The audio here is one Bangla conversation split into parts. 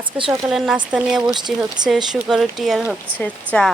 আজকে সকালের নাস্তা নিয়ে বসছি হচ্ছে সুগারুটি আর হচ্ছে চা।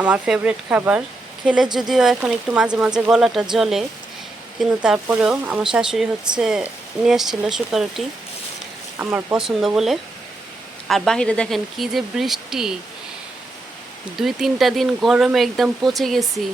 আমার ফেভারিট খাবার। খেলে যদিও এখন একটু মাঝে মাঝে গলাটা জ্বলে, কিন্তু তারপরেও আমার শাশুড়ি হচ্ছে নিয়ে এসেছিল সুগারুটি আমার পছন্দ বলে। আর বাইরে দেখেন কি যে বৃষ্টি। দুই তিনটা দিন গরমে একদম পচে গেছি,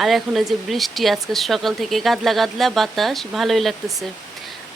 আর এখন এই যে বৃষ্টি, আজকে সকাল থেকে গাদলা গাদলা বাতাস, ভালোই লাগতেছে।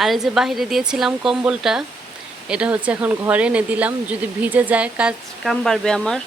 আর এই যে বাইরে দিয়েছিলাম কম্বলটা এটা হচ্ছে এখন ঘরে এনে দিলাম। যদি ভিজে যায়, কাজ কাম বাড়বে আমার।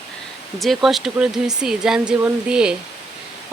যে কষ্ট করে ধুইছি যান জীবন দিয়ে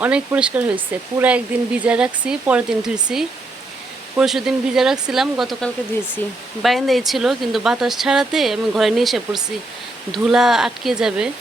অনেক পরিষ্কার হয়েছে। পুরো একদিন ভিজা রাখছি, পরের দিন ধুইছি। পরশু দিন ভিজা রাখছিলাম, গতকালকে ধুয়েছি বাইন্দাই ছিল, কিন্তু বাতাস ছাড়াতে আমি ঘরে নিয়ে এসে পড়ছি। ধুলা আটকে যাবে।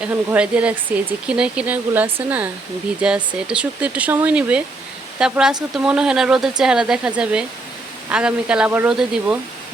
এখন ঘরে দিয়ে রাখছি। এই যে কিনার কিনারগুলো আছে না, ভিজা আছে, এটা শুকতে একটু সময় নেবে। তারপর আজকে তো মনে হয় না রোদের চেহারা দেখা যাবে। আগামীকাল আবার রোদে দিব।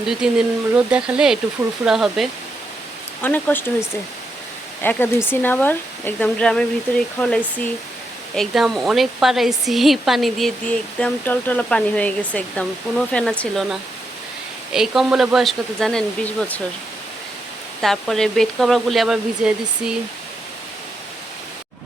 দুই, তিন দিন রোদ দেখালে একটু ফুরফুরা হবে। অনেক কষ্ট হয়েছে। একা ধুইছি না আবার। একদম ড্রামের ভিতরে খলাইছি। একদম অনেক পাড়াইছি। পানি দিয়ে দিয়ে একদম টলটলা পানি হয়ে গেছে একদম। কোনো ফেনা ছিল না। এই কম্বলে বয়স কত জানেন? বিশ বছর। তারপরে বেড কভারগুলি আবার ভিজিয়ে দিছি।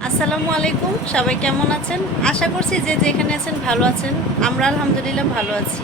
আসসালামু আলাইকুম। সবাই কেমন আছেন? আশা করছি যে যেখানে আছেন ভালো আছেন। আমরা আলহামদুলিল্লাহ ভালো আছি।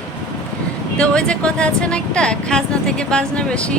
তো ওই যে কথা আছে না একটা, খাজনা থেকে বাজনা বেশি।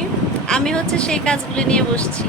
আমি হচ্ছে সেই কাজগুলি নিয়ে বসছি।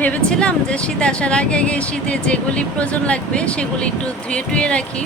ভেবেছিলাম যে শীত আসার আগে আগে শীতে যেগুলি প্রয়োজন লাগবে সেগুলি একটু ধুয়ে টুয়ে রাখি।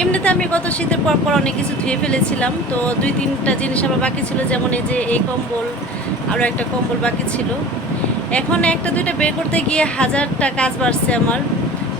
এমনিতে আমি গত শীতের পর পর অনেক কিছু ধুয়ে ফেলেছিলাম। তো দুই তিনটা জিনিস আমার বাকি ছিল, যেমন এই যে এই কম্বল আরও একটা কম্বল বাকি ছিল। এখন একটা দুইটা বের করতে গিয়ে হাজারটা কাজ বাড়ছে আমার।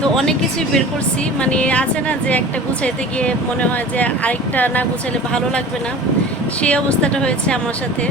তো অনেক কিছুই বের করছি। মানে আছে না যে একটা গুছাইতে গিয়ে মনে হয় যে আরেকটা না গুছাইলে ভালো লাগবে না। সেই অবস্থাটা হয়েছে আমার সাথে।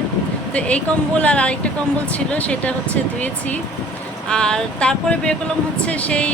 তো এই কম্বল আর আরেকটা কম্বল ছিল, সেটা হচ্ছে ধুয়েছি। আর তারপরে বের করলাম হচ্ছে সেই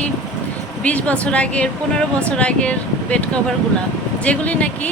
বিশ বছর আগের, পনেরো বছর আগের বেড কভারগুলা যেগুলি নাকি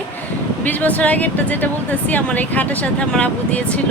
বিশ বছর আগেরটা যেটা বলতেছি, আমার এই খাটের সাথে আমার আবু দিয়েছিল।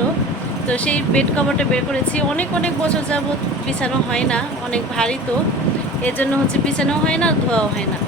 তো সেই বেড কভারটা বের করেছি। অনেক অনেক বছর যাবৎ বিছানো হয় না, অনেক ভারী তো। এর জন্য হচ্ছে বিছানো হয় না, ধোয়াও হয় না।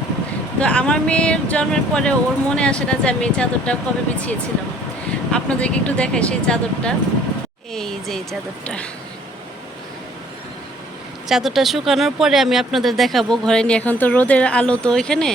তো আমার মেয়ের জন্মের পরে ওর মনে আসে না যে আমি চাদরটা কবে বিছিয়েছিলাম। আপনাদেরকে একটু দেখাই সেই চাদরটা। এই যে এই চাদরটা। চাদরটা শুকানোর পরে আমি আপনাদের দেখাবো, ঘরে নিয়ে। এখন তো রোদের আলো তো ওইখানে,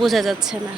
বোঝা যাচ্ছে না।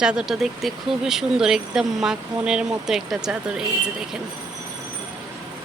চাদরটা দেখতে খুবই সুন্দর, একদম মাখনের মতো একটা চাদর। এই যে দেখেন,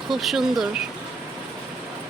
খুব সুন্দর,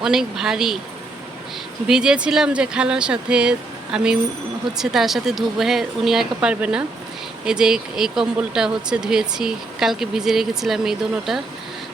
অনেক ভারী। ভিজিয়েছিলাম যে খালার সাথে, আমি হচ্ছে তার সাথে ধুবো হ্যাঁ উনি একা পারবে না। এই যে এই- কম্বলটা হচ্ছে ধুয়েছি, কালকে ভিজে রেখেছিলাম এই দোনোটা।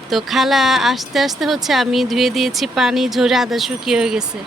তো খালা আস্তে আস্তে হচ্ছে আমি ধুয়ে দিয়েছি, পানি ঝরে আদা শুকিয়ে হয়ে গেছে।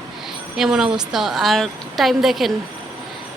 এমন অবস্থা। আর টাইম দেখেন,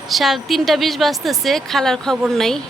সাড়ে তিনটা বিশ বাজতেছে, খালার খবর নাই।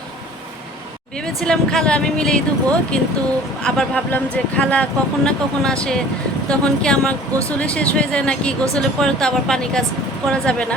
ভেবেছিলাম খালা আমি মিলেই দেবো কিন্তু আবার ভাবলাম যে খালা কখন না কখন আসে, তখন কি আমার গোসলে শেষ হয়ে যায় নাকি গোসলের পরে তো আবার পানি কাজ করা যাবে না।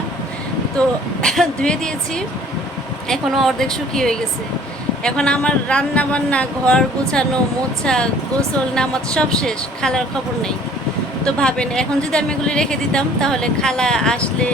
তো ধুয়ে দিয়েছি। এখনও অর্ধেক শুকিয়ে হয়ে গেছে। এখন আমার রান্না বান্না ঘর গোছানো, মোছা, গোসল, নামাজ সব শেষ, খালার খবর নেই। তো ভাবেন, এখন যদি আমি এগুলি রেখে দিতাম, তাহলে খালা আসলে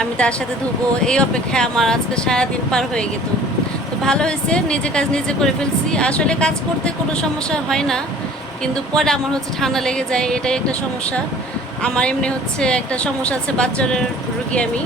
আমি তার সাথে ধুবো, এই অপেক্ষায় আমার আজকে সারাদিন পার হয়ে যেত তো ভালো হয়েছে, নিজে কাজ নিজে করে ফেলছি। আসলে কাজ করতে কোনো সমস্যা হয় না, কিন্তু পরে আমার হচ্ছে ঠান্ডা লেগে যায়, এটাই একটা সমস্যা। আমার এমনি হচ্ছে একটা সমস্যা আছে, বাচ্চাদের রুগী আমি।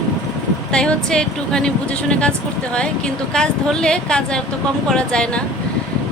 তাই হচ্ছে একটুখানি বুঝে শুনে কাজ করতে হয়। কিন্তু কাজ ধরলে কাজ আর তো কম করা যায় না।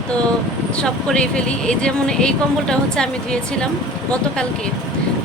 তো সব করেই ফেলি। এই যেমন এই কম্বলটা হচ্ছে আমি ধুয়েছিলাম গতকালকে।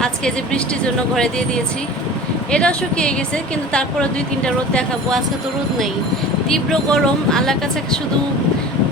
আজকে যে বৃষ্টির জন্য ঘরে দিয়ে দিয়েছি। এটাও শুকিয়ে গেছে, কিন্তু তারপরে দুই তিনটা রোদ দেখাবো। আজকে তো রোদ নেই। তীব্র গরম। আল্লাহর কাছে শুধু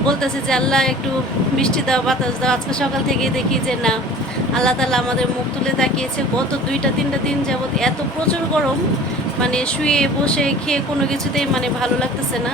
বলতেছে যে, আল্লাহ, একটু বৃষ্টি দাও, বাতাস দাও। আজকে সকাল থেকে দেখি যে, না। আল্লাহ তালা আমাদের মুখ তুলে তাকিয়েছে গত দুইটা, তিনটা দিন যাবৎ এত প্রচুর গরম। মানে শুয়ে বসে খেয়ে কোনো কিছুতেই মানে ভালো লাগতেছে না।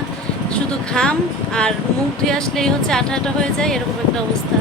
শুধু ঘাম আর মুখ ধুয়ে আসলেই হচ্ছে আঠা আঠা হয়ে যায়, এরকম একটা অবস্থা।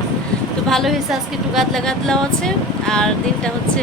তো ভালো হয়েছে, আজকে একটু গাদলা গাদলাও আছে আর দিনটা হচ্ছে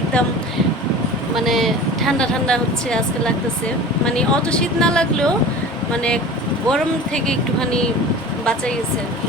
একদম মানে ঠান্ডা ঠান্ডা হচ্ছে আজকে লাগতেছে। মানে অত শীত না লাগলেও মানে গরম থেকে একটুখানি বাঁচা গেছে আর কি।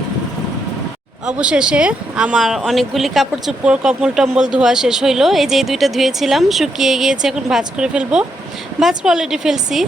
অবশেষে আমার অনেকগুলি কাপড় চোপড়, কম্বল টম্বল ধোয়া শেষ হইল। এই যে এই দুইটা ধুয়েছিলাম, শুকিয়ে গিয়েছে, এখন ভাজ করে ফেলব। ভাজ করে অলরেডি ফেলছি।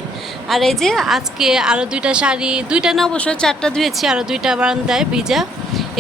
আর এই যে আজকে আরও দুইটা শাড়ি, দুইটা না অবশ্য চারটা ধুয়েছি আরও দুইটা বারান্দায় ভিজা।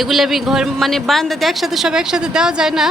এগুলি আমি ঘর মানে বারান্দাতে একসাথে, সব একসাথে দেওয়া যায় না।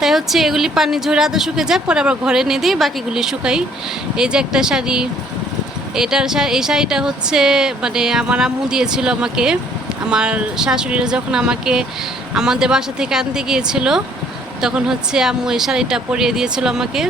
তাই হচ্ছে এগুলি পানি ঝরে আদা শুকে যায় পরে আবার ঘরে নিয়ে দিই, বাকিগুলি শুকাই। এই যে একটা শাড়ি, এটার এই শাড়িটা হচ্ছে মানে আমার আম্মু দিয়েছিল আমাকে। আমার শাশুড়িরা যখন আমাকে আমাদের বাসা থেকে আনতে গিয়েছিল, তখন হচ্ছে আম্মু এই শাড়িটা পরিয়ে দিয়েছিল আমাকে।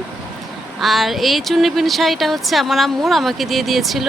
আর এই চুন্নিপিন শাড়িটা হচ্ছে আমার আম্মুর, আমাকে দিয়ে দিয়েছিল।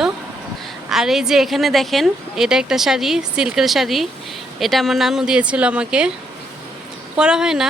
আর এই যে এখানে দেখেন, এটা একটা শাড়ি, সিল্কের শাড়ি। এটা আমার নানু দিয়েছিল আমাকে। পরা হয় না,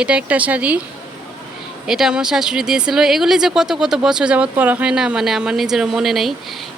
এটা একটা শাড়ি। এটা আমার শাশুড়ি দিয়েছিল। এগুলি যে কত কত বছর যাবৎ পরা হয় না মানে আমার নিজেরও মনে নেই।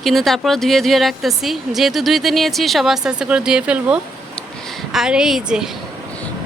কিন্তু তারপরে ধুয়ে ধুয়ে রাখতেছি। যেহেতু ধুইতে নিয়েছি, সব আস্তে আস্তে করে ধুয়ে ফেলব। আর এই যে,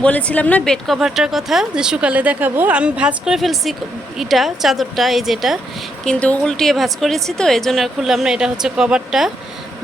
বলেছিলাম না বেড কভারটার কথা, যে সকালে দেখাবো। আমি ভাজ করে ফেলছি ইটা, চাদরটা, এই যেটা। কিন্তু উল্টিয়ে ভাজ করেছি তো, এই জন্য আর খুললাম না। এটা হচ্ছে কভারটা,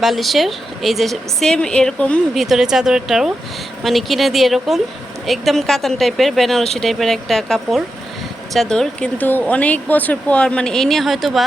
বালিশের। এই যে সেম এরকম ভিতরে চাদরেরটাও মানে কিনে দিয়ে এরকম, একদম কাতান টাইপের বেনারসি টাইপের একটা কাপড়। চাদর কিন্তু অনেক বছর পর মানে এই নিয়ে হয়তো বা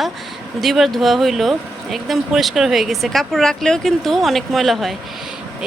দুইবার ধোয়া হইল, একদম পরিষ্কার হয়ে গেছে। কাপড় রাখলেও কিন্তু অনেক ময়লা হয়।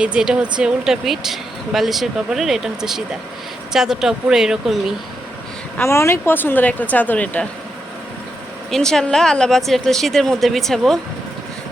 এই যে এটা হচ্ছে উল্টা পিঠ, বালিশের কাপড়ের এটা হচ্ছে সিধা। চাদরটাও পুরো এরকমই। আমার অনেক পছন্দের একটা চাদর এটা। ইনশাল্লাহ আল্লাহ বাঁচিয়ে রাখলে শীতের মধ্যে বিছাবো।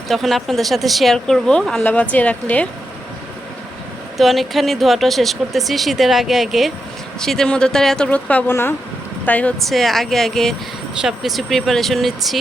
তখন আপনাদের সাথে শেয়ার করব, আল্লাহ বাঁচিয়ে রাখলে। তো অনেকখানি ধোয়াটা শেষ করতেছি, শীতের আগে আগে। শীতের মধ্যে তার এত রোদ পাবো না। তাই হচ্ছে আগে আগে সব কিছু প্রিপারেশন নিচ্ছি।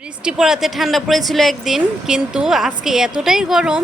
বৃষ্টি পড়াতে ঠান্ডা পড়েছিল একদিন কিন্তু আজকে এতটাই গরম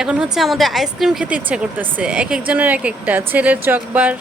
এখন হচ্ছে আমাদের আইসক্রিম খেতে ইচ্ছে করতেছে। এক একজনের এক একটা ছেলের চকবার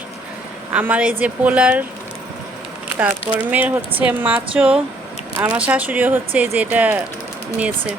আমার এই যে পোলার তারপর মেয়ের হচ্ছে মাছও আমার শাশুড়িও হচ্ছে এই যে এটা নিয়েছে।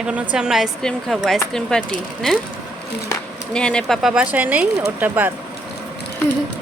এখন হচ্ছে আমরা আইসক্রিম খাব আইসক্রিম পার্টি না? নেহানের পাপা বাসায় নেই ওটা বাদ।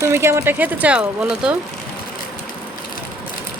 তুমি কি আমারটা খেতে চাও বলো তো?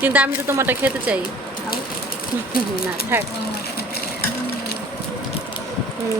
কিন্তু আমি তো তোমারটা খেতে চাই। না থাক।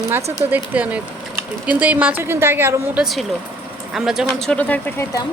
মাছও তো দেখতে অনেক কিন্তু এই মাছও কিন্তু আগে আরও মোটা ছিল। আমরা যখন ছোট থাকতে খাইতাম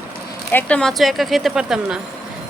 একটা মাছও একা খেতে পারতাম না।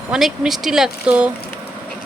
অনেক মিষ্টি লাগতো।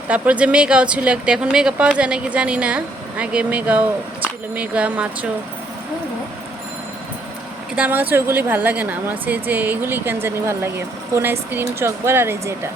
তারপর যে মেগাও ছিল একটা এখন মেগা পাওয়া যায় নাকি জানি না। আগে মেগাও ছিল মেগা মাছও। কিন্তু আমার কাছে ওইগুলি ভালো লাগে না। আমার কাছে যে এইগুলি কেন জানি ভালো লাগে। কোন আইসক্রিম চকবার আর এই যে এটা।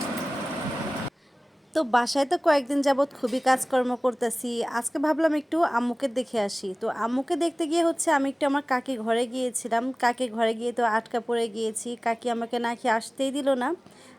তো বাসায় তো কয়েকদিন যাবৎ খুবই কাজকর্ম করতেছি। আজকে ভাবলাম একটু আম্মুকে দেখে আসি। তো আম্মুকে দেখতে গিয়ে হচ্ছে আমি একটু আমার কাকি ঘরে গিয়েছিলাম। কাকি ঘরে গিয়ে তো আটকা পড়ে গিয়েছি। কাকি আমাকে না খেয়ে আসতেই দিল না।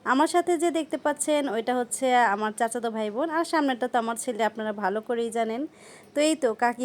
আমার সাথে যে দেখতে পাচ্ছেন, ওইটা হচ্ছে আমার চাচাতো ভাই বোন। আর সামনেটা তো আমার ছেলে, আপনারা ভালো করেই জানেন। তো এই তো কাকি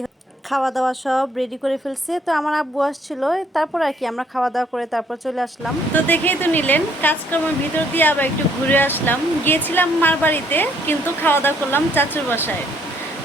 খাওয়া দাওয়া সব রেডি করে ফেলছে। তো আমার আব্বু আসছিল, তারপর আর কি আমরা খাওয়া দাওয়া করে তারপর চলে আসলাম। তো দেখেই তো নিলেন, কাজকর্মের ভিতর দিয়ে আবার একটু ঘুরে আসলাম। গিয়েছিলাম মার বাড়িতে, কিন্তু খাওয়া দাওয়া করলাম চাচুর বাসায়।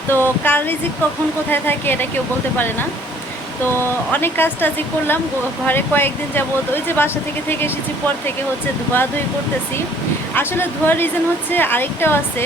তো কার রিজিক কখন কোথায় থাকে এটা কেউ বলতে পারে না। তো অনেক কাজ টাজি করলাম ঘরে কয়েকদিন যাবত ওই যে বাসা থেকে থেকে এসেছি, পর থেকে হচ্ছে ধোয়াধুয়ি করতেছি। আসলে ধোয়ার রিজন হচ্ছে আরেকটাও আছে।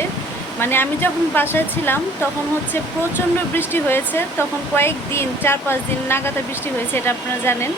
মানে আমি যখন বাসায় ছিলাম, তখন হচ্ছে প্রচণ্ড বৃষ্টি হয়েছে। তখন কয়েকদিন চার পাঁচ দিন নাগাতা বৃষ্টি হয়েছে, এটা আপনারা জানেন।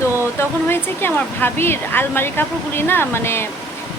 তো তখন হয়েছে কি, আমার ভাবির আলমারির কাপড়গুলি না মানে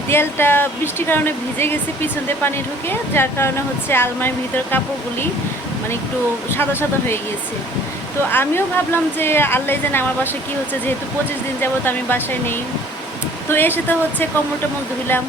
দেয়ালটা বৃষ্টির কারণে ভিজে গেছে, পিছন দিয়ে পানি ঢুকে, যার কারণে হচ্ছে আলমারির ভিতর কাপড়গুলি মানে একটু সাদা সাদা হয়ে গিয়েছে। তো আমিও ভাবলাম যে আল্লাহ জানে আমার বাসায় কী হচ্ছে, যেহেতু পঁচিশ দিন যাব তো আমি বাসায় নেই। তো এসে তো হচ্ছে কম্বল টম্বল ধুইলাম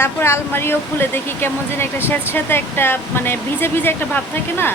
তারপর আলমারিও খুলে দেখি কেমন যেন একটা স্যাঁতস্যাঁতে একটা মানে ভিজে ভিজে একটা ভাব থাকে না?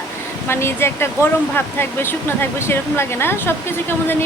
মানে যে একটা গরম ভাব থাকবে, শুকনো থাকবে, সেরকম লাগে না? সব কিছু কেমন জানি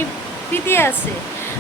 পিটিয়ে আছে।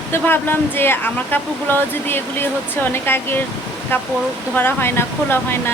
তো ভাবলাম যে আমার কাপড়গুলোও যদি এগুলি হচ্ছে অনেক আগের কাপড় ধরা হয় না, খোলা হয় না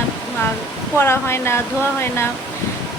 পরা হয় না, ধোয়া হয় না,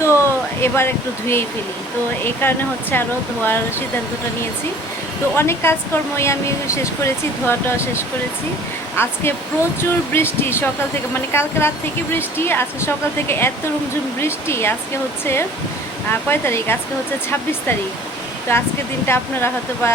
তো এবার একটু ধুয়েই ফেলি। তো এই কারণে হচ্ছে আরও ধোয়ার সিদ্ধান্তটা নিয়েছি। তো অনেক কাজকর্মই আমি শেষ করেছি ধোয়াটা শেষ করেছি। আজকে প্রচুর বৃষ্টি, সকাল থেকে মানে কালকে রাত থেকে বৃষ্টি, আজকে সকাল থেকে এত রুমঝুম বৃষ্টি, আজকে হচ্ছে কয় তারিখ? আজকে হচ্ছে ছাব্বিশ তারিখ। তো আজকের দিনটা আপনারা হয়তো বা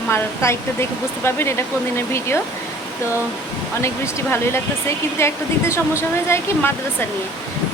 আমার তারিখটা দেখে বুঝতে পারবেন এটা কোন দিনের ভিডিও। তো অনেক বৃষ্টি ভালোই লাগতেছে, কিন্তু একটা দিক দিয়ে সমস্যা হয়ে যায় কি, মাদ্রাসা নিয়ে।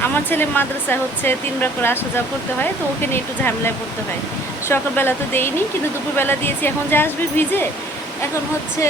আমার ছেলে মাদ্রাসায় হচ্ছে তিনবার করে আসা যাওয়া করতে হয়, তো ওকে নিয়ে একটু ঝামেলায় পড়তে হয়। সকালবেলা তো দেইনি, কিন্তু দুপুরবেলা দিয়েছি, এখন যে আসবে ভিজে, এখন হচ্ছে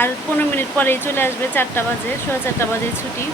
আর পনেরো মিনিট পরেই চলে আসবে, চারটা বাজে, সোয়া চারটা বাজে ছুটি।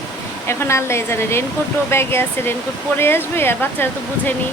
এখন আল্লাহ জানে রেনকোটও ব্যাগে আছে রেনকোট পরে আসবে, আর বাচ্চারা তো বুঝেনি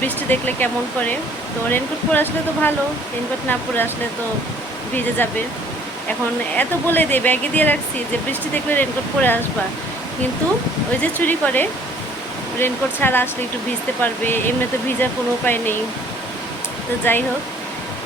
বৃষ্টি দেখলে কেমন করে। তো রেনকোট পরে আসলে তো ভালো রেনকোট না পরে আসলে তো ভিজে যাবে। এখন এত বলে দিই ব্যাগে দিয়ে রাখছি যে বৃষ্টি দেখলে রেনকোট পরে আসবা। কিন্তু ওই যে চুরি করে। রেনকোট ছাড়া আসলে একটু ভিজতে পারবে এমনিতে ভিজার কোনো উপায় নেই। তো যাই হোক,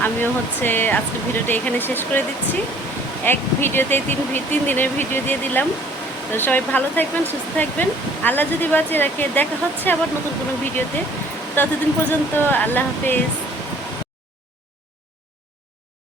আমিও হচ্ছে আজকে ভিডিওটা এখানে শেষ করে দিচ্ছি। এক ভিডিওতে তিন তিন দিনের ভিডিও দিয়ে দিলাম। তো সবাই ভালো থাকবেন, সুস্থ থাকবেন। আল্লাহ যদি বাঁচিয়ে রাখে, দেখা হচ্ছে আবার নতুন কোনো ভিডিওতে। ততদিন পর্যন্ত আল্লাহ হাফেজ।